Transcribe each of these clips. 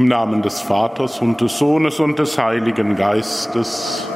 Namen des Vaters und des Sohnes und des Heiligen Geistes.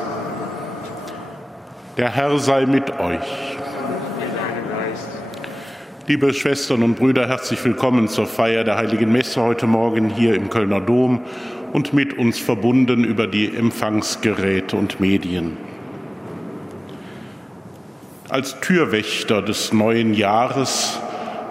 Der Herr sei mit euch. Liebe Schwestern und Brüder, herzlich willkommen zur Feier der Heiligen Messe heute Morgen hier im Kölner Dom und mit uns verbunden über die Empfangsgeräte und Medien. Als Türwächter des neuen Jahres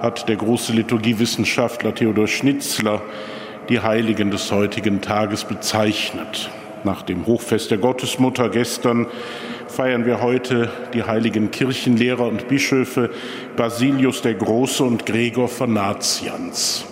hat der große Liturgiewissenschaftler Theodor Schnitzler die Heiligen des heutigen Tages bezeichnet. Nach dem Hochfest der Gottesmutter gestern feiern wir heute die heiligen Kirchenlehrer und Bischöfe Basilius der Große und Gregor von Nazianz.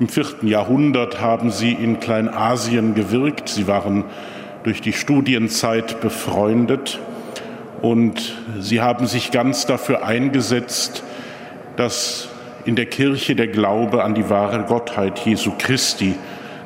Im vierten Jahrhundert haben sie in Kleinasien gewirkt. Sie waren durch die Studienzeit befreundet und sie haben sich ganz dafür eingesetzt, dass in der Kirche der Glaube an die wahre Gottheit Jesu Christi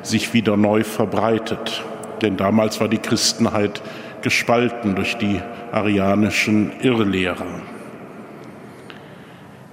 sich wieder neu verbreitet. Denn damals war die Christenheit gespalten durch die arianischen Irrlehrer.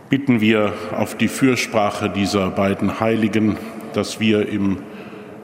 Bitten wir auf die Fürsprache dieser beiden Heiligen, dass wir im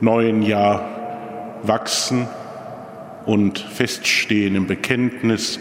neuen Jahr wachsen und feststehen im Bekenntnis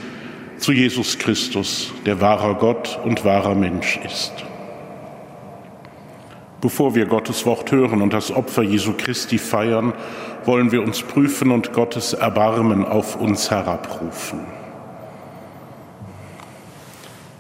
zu Jesus Christus, der wahrer Gott und wahrer Mensch ist. Bevor wir Gottes Wort hören und das Opfer Jesu Christi feiern, wollen wir uns prüfen und Gottes Erbarmen auf uns herabrufen.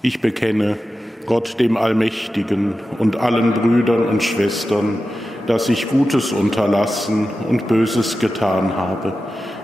Ich bekenne Gott dem Allmächtigen und allen Brüdern und Schwestern, dass ich Gutes unterlassen und Böses getan habe.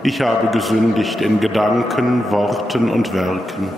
Ich habe gesündigt in Gedanken, Worten und Werken,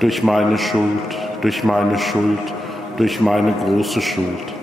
durch meine Schuld, durch meine Schuld, durch meine große Schuld.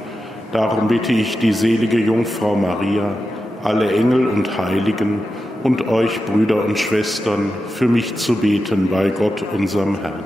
Darum bitte ich die selige Jungfrau Maria, alle Engel und Heiligen und euch Brüder und Schwestern für mich zu beten bei Gott unserem Herrn.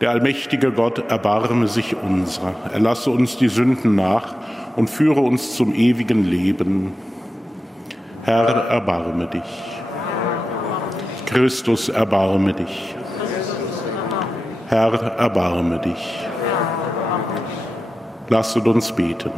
Der allmächtige Gott erbarme sich unserer, erlasse uns die Sünden nach und führe uns zum ewigen Leben. Herr, erbarme dich. Christus, erbarme dich. Herr, erbarme dich. Lasset uns beten.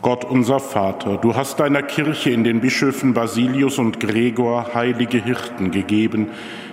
Gott unser Vater, du hast deiner Kirche in den Bischöfen Basilius und Gregor heilige Hirten gegeben,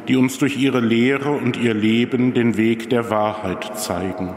die uns durch ihre Lehre und ihr Leben den Weg der Wahrheit zeigen.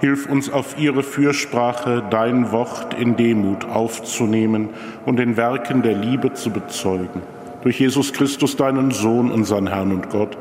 Hilf uns auf ihre Fürsprache dein Wort in Demut aufzunehmen und in Werken der Liebe zu bezeugen durch Jesus Christus, deinen Sohn, unseren Herrn und Gott,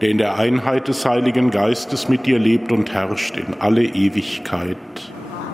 der in der Einheit des Heiligen Geistes mit dir lebt und herrscht in alle Ewigkeit.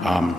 Amen.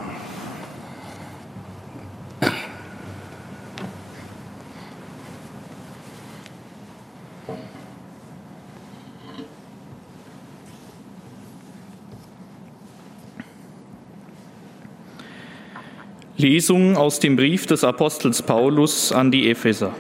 Lesung aus dem Brief des Apostels Paulus an die Epheser.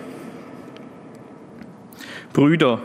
Brüder,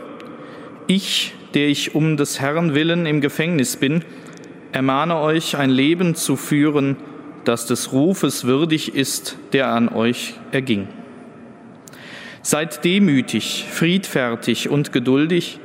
ich, der ich um des Herrn willen im Gefängnis bin, ermahne euch, ein Leben zu führen, das des Rufes würdig ist, der an euch erging. Seid demütig, friedfertig und geduldig,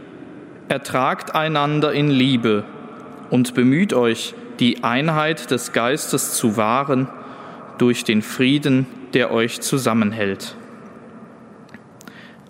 ertragt einander in Liebe und bemüht euch, die Einheit des Geistes zu wahren durch den Frieden, der euch zusammenhält.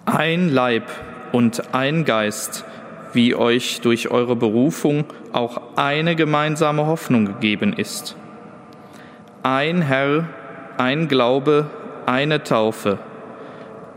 Ein Leib und ein Geist, wie euch durch eure Berufung auch eine gemeinsame Hoffnung gegeben ist. Ein Herr, ein Glaube, eine Taufe,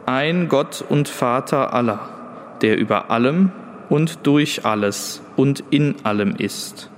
ein Gott und Vater aller, der über allem und durch alles und in allem ist.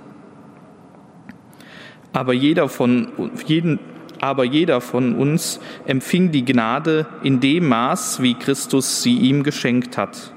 Aber jeder von, jeden, aber jeder von uns empfing die Gnade in dem Maß, wie Christus sie ihm geschenkt hat.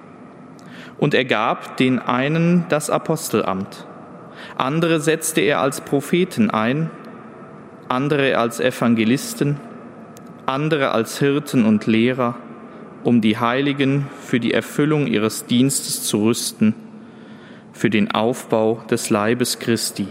Und er gab den einen das Apostelamt, andere setzte er als Propheten ein, andere als Evangelisten, andere als Hirten und Lehrer, um die Heiligen für die Erfüllung ihres Dienstes zu rüsten, für den Aufbau des Leibes Christi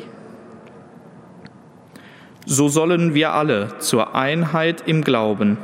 so sollen wir alle zur Einheit im Glauben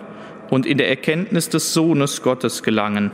und in der Erkenntnis des Sohnes Gottes gelangen,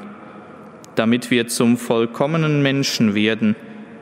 damit wir zum vollkommenen Menschen werden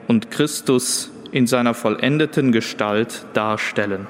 und Christus in seiner vollendeten Gestalt darstellen.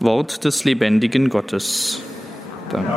Wort des lebendigen Gottes. Dank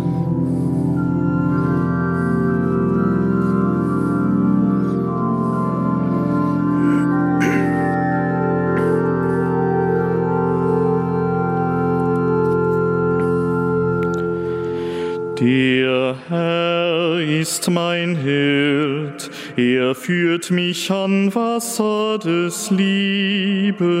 ist mein Hirt, er führt mich an Wasser des Lebens.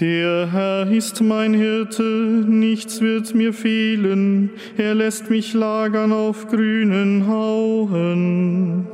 Der Herr ist mein Hirte, nichts wird mir fehlen, er lässt mich lagern auf grünen Hauen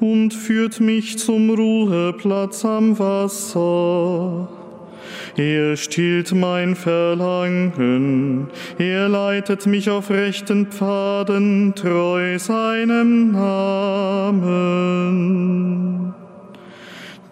und führt mich zum Ruheplatz am Wasser. Er stillt mein Verlangen, er leitet mich auf rechten Pfaden, treu seinem Namen.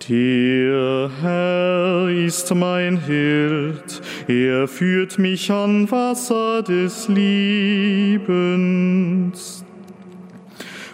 Der Herr ist mein Hirt, er führt mich an Wasser des Lebens.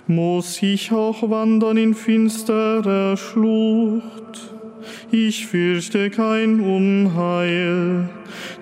Muss ich auch wandern in finsterer Schlucht, ich fürchte kein Unheil,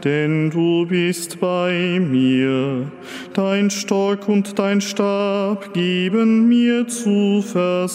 denn du bist bei mir. Dein Stock und dein Stab geben mir Zuversicht.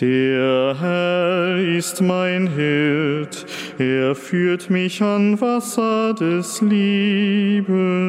Der Herr ist mein Hirt, er führt mich an Wasser des Lebens.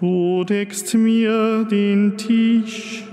Du deckst mir den Tisch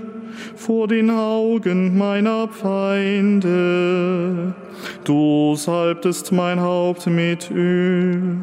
vor den Augen meiner Feinde. Du salbtest mein Haupt mit Öl,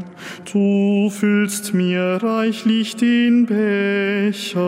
du füllst mir reichlich den Becher.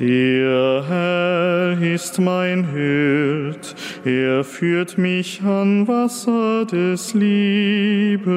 Der Herr ist mein Hirt, er führt mich an Wasser des Lebens.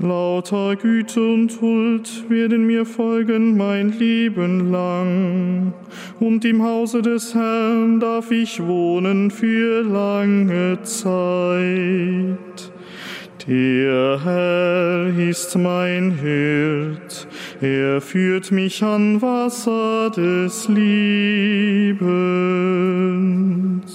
Lauter Güte und Huld werden mir folgen mein Leben lang, und im Hause des Herrn darf ich wohnen für lange Zeit. Der Herr ist mein Hirt, er führt mich an Wasser des Lebens.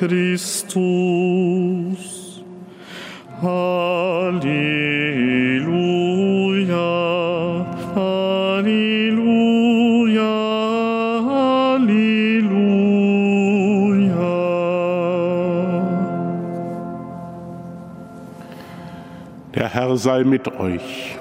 Christus. Halleluja, Halleluja, Halleluja. Der Herr sei mit euch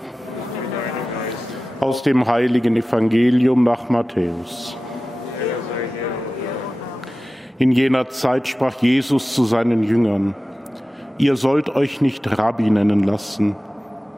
aus dem heiligen Evangelium nach Matthäus. In jener Zeit sprach Jesus zu seinen Jüngern, Ihr sollt euch nicht Rabbi nennen lassen,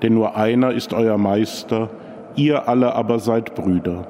denn nur einer ist euer Meister, ihr alle aber seid Brüder.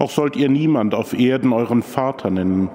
Auch sollt ihr niemand auf Erden euren Vater nennen,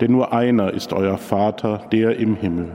denn nur einer ist euer Vater, der im Himmel.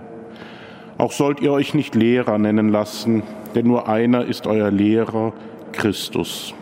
Auch sollt ihr euch nicht Lehrer nennen lassen, denn nur einer ist euer Lehrer, Christus.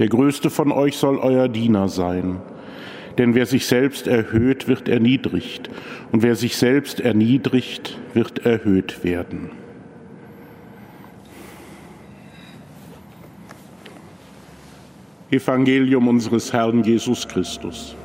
Der größte von euch soll euer Diener sein. Denn wer sich selbst erhöht, wird erniedrigt. Und wer sich selbst erniedrigt, wird erhöht werden. Evangelium unseres Herrn Jesus Christus.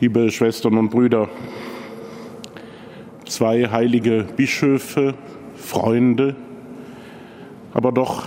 Liebe Schwestern und Brüder, zwei heilige Bischöfe, Freunde, aber doch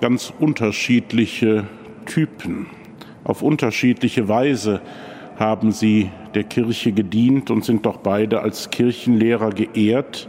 ganz unterschiedliche Typen. Auf unterschiedliche Weise haben sie der Kirche gedient und sind doch beide als Kirchenlehrer geehrt,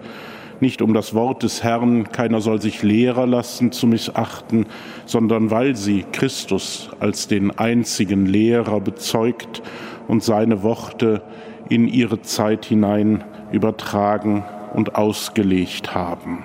nicht um das Wort des Herrn, keiner soll sich Lehrer lassen, zu missachten, sondern weil sie Christus als den einzigen Lehrer bezeugt und seine Worte in ihre Zeit hinein übertragen und ausgelegt haben.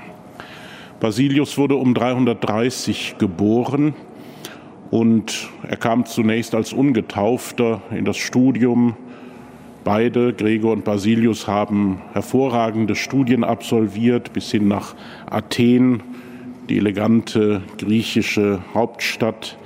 Basilius wurde um 330 geboren und er kam zunächst als Ungetaufter in das Studium. Beide, Gregor und Basilius, haben hervorragende Studien absolviert bis hin nach Athen, die elegante griechische Hauptstadt.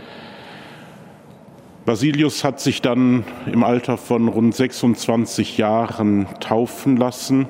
Basilius hat sich dann im Alter von rund 26 Jahren taufen lassen.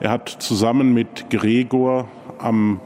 Er hat zusammen mit Gregor am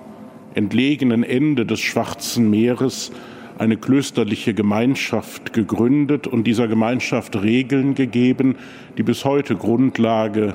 entlegenen Ende des Schwarzen Meeres eine klösterliche Gemeinschaft gegründet und dieser Gemeinschaft Regeln gegeben, die bis heute Grundlage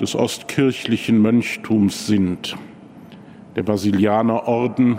des ostkirchlichen Mönchtums sind. Der Basilianerorden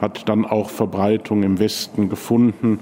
hat dann auch Verbreitung im Westen gefunden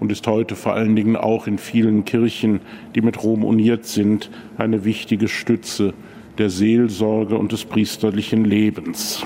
und ist heute vor allen Dingen auch in vielen Kirchen, die mit Rom uniert sind, eine wichtige Stütze der Seelsorge und des priesterlichen Lebens.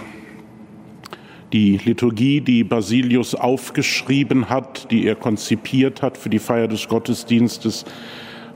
Die Liturgie, die Basilius aufgeschrieben hat, die er konzipiert hat für die Feier des Gottesdienstes,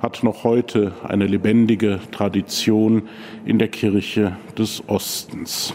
hat noch heute eine lebendige Tradition in der Kirche des Ostens.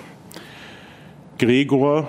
Gregor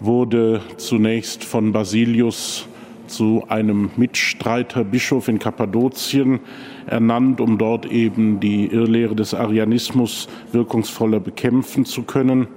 wurde zunächst von Basilius zu einem Mitstreiterbischof in Kappadokien ernannt, um dort eben die Irrlehre des Arianismus wirkungsvoller bekämpfen zu können.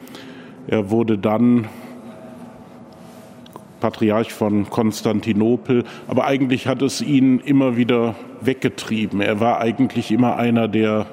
Er wurde dann Patriarch von Konstantinopel, aber eigentlich hat es ihn immer wieder weggetrieben. Er war eigentlich immer einer, der,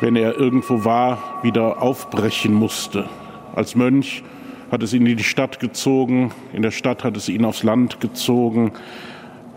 wenn er irgendwo war, wieder aufbrechen musste. Als Mönch hat es ihn in die Stadt gezogen, in der Stadt hat es ihn aufs Land gezogen.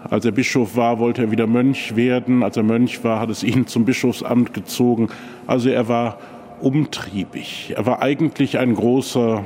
Als er Bischof war, wollte er wieder Mönch werden. Als er Mönch war, hat es ihn zum Bischofsamt gezogen. Also er war umtriebig. Er war eigentlich ein großer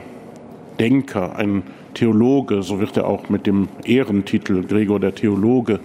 Denker, ein Theologe, so wird er auch mit dem Ehrentitel Gregor der Theologe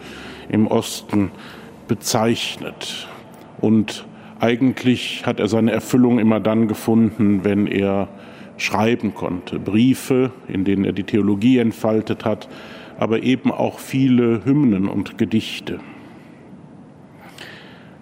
im Osten bezeichnet. Und eigentlich hat er seine Erfüllung immer dann gefunden, wenn er schreiben konnte. Briefe, in denen er die Theologie entfaltet hat, aber eben auch viele Hymnen und Gedichte.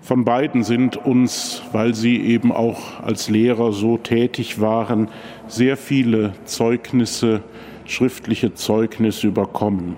Von beiden sind uns, weil sie eben auch als Lehrer so tätig waren, sehr viele Zeugnisse, schriftliche Zeugnisse überkommen.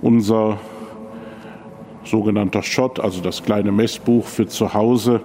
Unser sogenannter Schott, also das kleine Messbuch für zu Hause,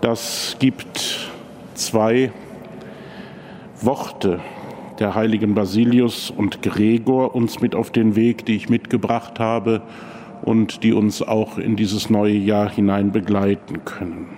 das gibt zwei Worte der heiligen Basilius und Gregor uns mit auf den Weg, die ich mitgebracht habe und die uns auch in dieses neue Jahr hinein begleiten können.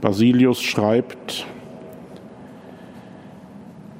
Basilius schreibt,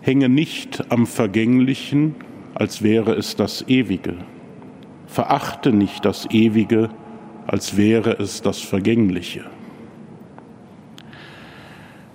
hänge nicht am Vergänglichen, als wäre es das Ewige. Verachte nicht das Ewige, als wäre es das Vergängliche.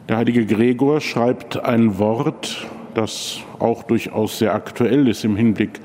Der heilige Gregor schreibt ein Wort, das auch durchaus sehr aktuell ist im Hinblick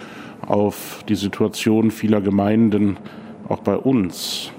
auf die Situation vieler Gemeinden, auch bei uns.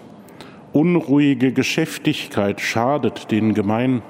Unruhige Geschäftigkeit schadet den Gemeinden.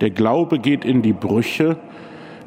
Der Glaube geht in die Brüche,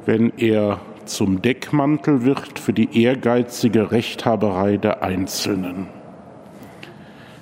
wenn er zum Deckmantel wird für die ehrgeizige Rechthaberei der Einzelnen.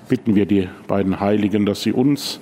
Bitten wir die beiden Heiligen, dass sie uns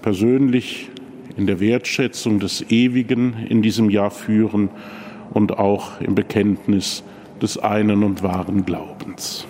persönlich in der Wertschätzung des Ewigen in diesem Jahr führen und auch im Bekenntnis des einen und wahren Glaubens.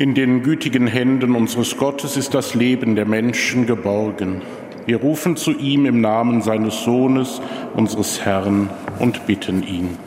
In den gütigen Händen unseres Gottes ist das Leben der Menschen geborgen. Wir rufen zu ihm im Namen seines Sohnes, unseres Herrn, und bitten ihn.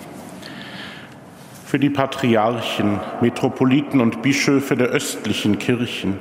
Für die Patriarchen, Metropoliten und Bischöfe der östlichen Kirchen,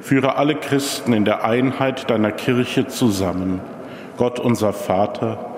führe alle Christen in der Einheit deiner Kirche zusammen. Gott unser Vater,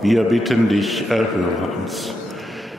wir bitten dich, erhöre uns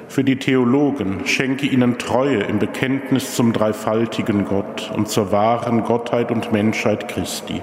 für die Theologen, schenke ihnen Treue im Bekenntnis zum dreifaltigen Gott und zur wahren Gottheit und Menschheit Christi.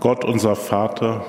Gott unser Vater,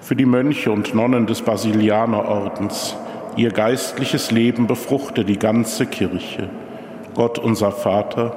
für die Mönche und Nonnen des Basilianerordens, ihr geistliches Leben befruchte die ganze Kirche. Gott unser Vater,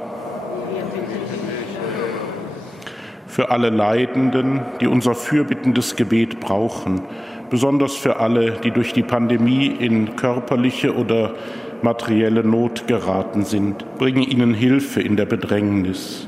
für alle Leidenden, die unser fürbittendes Gebet brauchen, besonders für alle, die durch die Pandemie in körperliche oder materielle Not geraten sind. Bringe ihnen Hilfe in der Bedrängnis.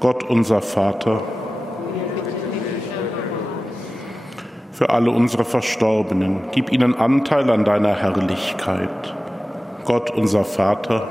Gott unser Vater, für alle unsere Verstorbenen, gib ihnen Anteil an deiner Herrlichkeit. Gott unser Vater,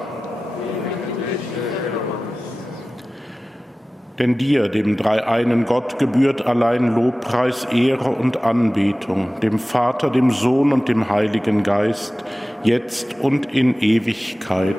Denn dir, dem dreieinen Gott, gebührt allein Lobpreis, Ehre und Anbetung, dem Vater, dem Sohn und dem Heiligen Geist, jetzt und in Ewigkeit.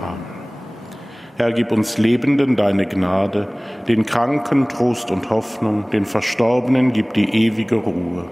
Amen. Herr, gib uns Lebenden deine Gnade, den Kranken Trost und Hoffnung, den Verstorbenen gib die ewige Ruhe.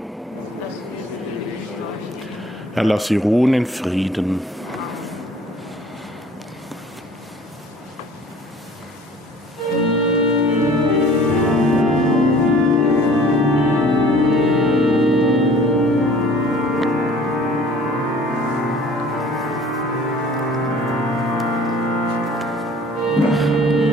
Herr, lass sie ruhen in Frieden.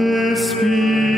Holy Spirit.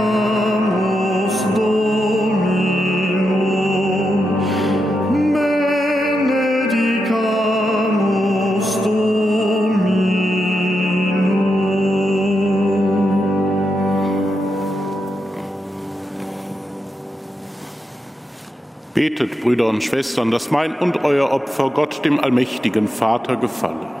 Betet, Brüder und Schwestern, dass mein und euer Opfer Gott, dem allmächtigen Vater, gefalle.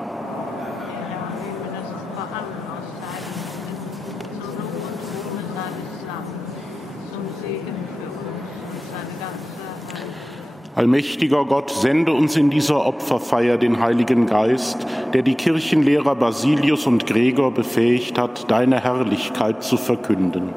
Allmächtiger Gott, sende uns in dieser Opferfeier den Heiligen Geist, der die Kirchenlehrer Basilius und Gregor befähigt hat, deine Herrlichkeit zu verkünden.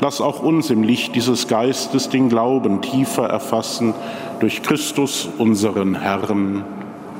Lass auch uns im Licht dieses Geistes den Glauben tiefer erfassen durch Christus, unseren Herrn.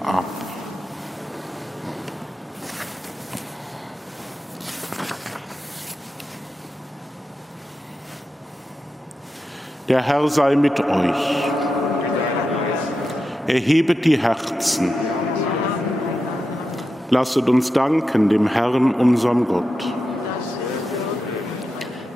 Amen. Der Herr sei mit euch. Erhebet die Herzen. Lasset uns danken dem Herrn, unserem Gott.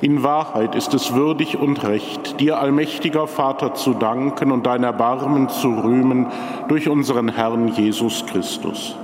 In Wahrheit ist es würdig und recht, dir, allmächtiger Vater, zu danken und dein Erbarmen zu rühmen durch unseren Herrn Jesus Christus.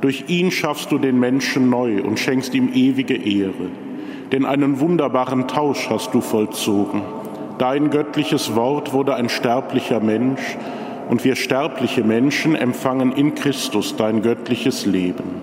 Durch ihn schaffst du den Menschen neu und schenkst ihm ewige Ehre. Denn einen wunderbaren Tausch hast du vollzogen. Dein göttliches Wort wurde ein sterblicher Mensch und wir sterbliche Menschen empfangen in Christus dein göttliches Leben.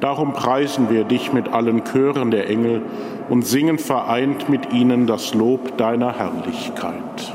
Darum preisen wir dich mit allen Chören der Engel und singen vereint mit ihnen das Lob deiner Herrlichkeit.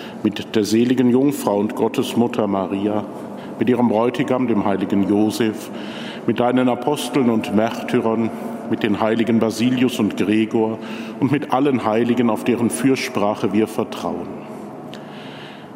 mit der seligen Jungfrau und Gottesmutter Maria, mit ihrem Bräutigam, dem heiligen Josef, mit deinen Aposteln und Märtyrern, mit den heiligen Basilius und Gregor und mit allen Heiligen, auf deren Fürsprache wir vertrauen.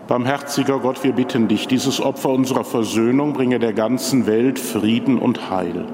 Barmherziger Gott, wir bitten dich, dieses Opfer unserer Versöhnung bringe der ganzen Welt Frieden und Heil.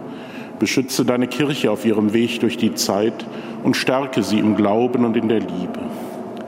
Beschütze deine Kirche auf ihrem Weg durch die Zeit und stärke sie im Glauben und in der Liebe.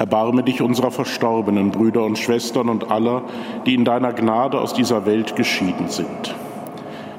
Erbarme dich unserer verstorbenen Brüder und Schwestern und aller, die in deiner Gnade aus dieser Welt geschieden sind.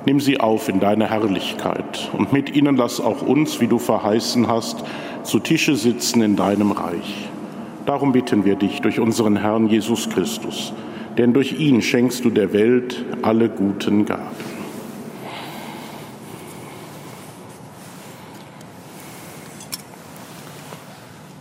Nimm sie auf in deine Herrlichkeit und mit ihnen lass auch uns, wie du verheißen hast, zu Tische sitzen in deinem Reich. Darum bitten wir dich durch unseren Herrn Jesus Christus, denn durch ihn schenkst du der Welt alle guten Gaben.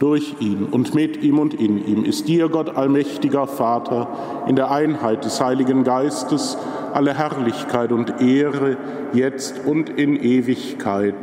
Durch ihn und mit ihm und in ihm ist dir, Gott allmächtiger Vater, in der Einheit des Heiligen Geistes alle Herrlichkeit und Ehre, jetzt und in Ewigkeit.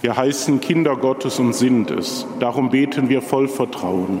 Wir heißen Kinder Gottes und sind es. Darum beten wir voll Vertrauen.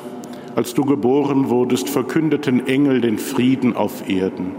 als du geboren wurdest, verkündeten Engel den Frieden auf Erden.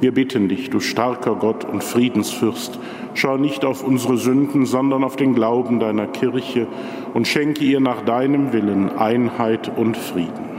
Wir bitten dich, du starker Gott und Friedensfürst, schau nicht auf unsere Sünden, sondern auf den Glauben deiner Kirche und schenke ihr nach deinem Willen Einheit und Frieden.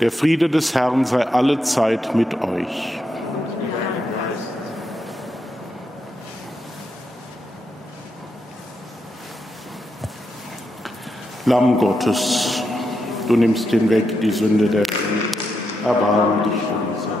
Der Friede des Herrn sei alle Zeit mit euch. Lamm Gottes, Du nimmst hinweg die Sünde der Welt. Erbarme dich unser.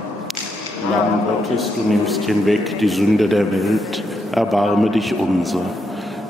Lamm Gottes, du nimmst hinweg die Sünde der Welt. Erbarme dich unser.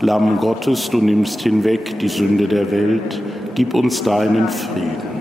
Lamm Gottes, du nimmst hinweg die Sünde der Welt. Gib uns deinen Frieden.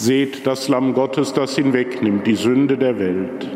Seht das Lamm Gottes, das hinwegnimmt die Sünde der Welt.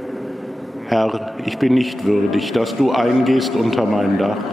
Herr, ich bin nicht würdig, dass du eingehst unter mein Dach,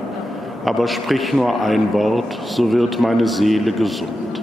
aber sprich nur ein Wort, so wird meine Seele gesund.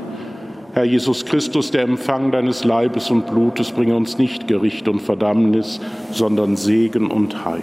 Herr Jesus Christus, der Empfang deines Leibes und Blutes bringe uns nicht Gericht und Verdammnis, sondern Segen und Heil.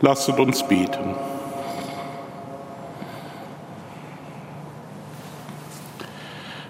Lasset uns beten.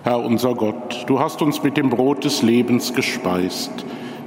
Herr unser Gott, du hast uns mit dem Brot des Lebens gespeist.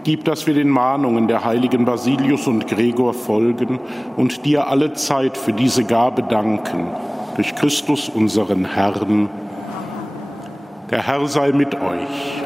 Gib, dass wir den Mahnungen der heiligen Basilius und Gregor folgen und dir alle Zeit für diese Gabe danken. Durch Christus unseren Herrn. Der Herr sei mit euch.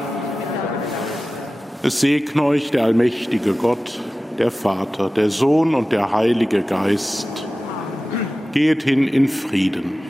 Es segne euch der allmächtige Gott, der Vater, der Sohn und der Heilige Geist. Geht hin in Frieden.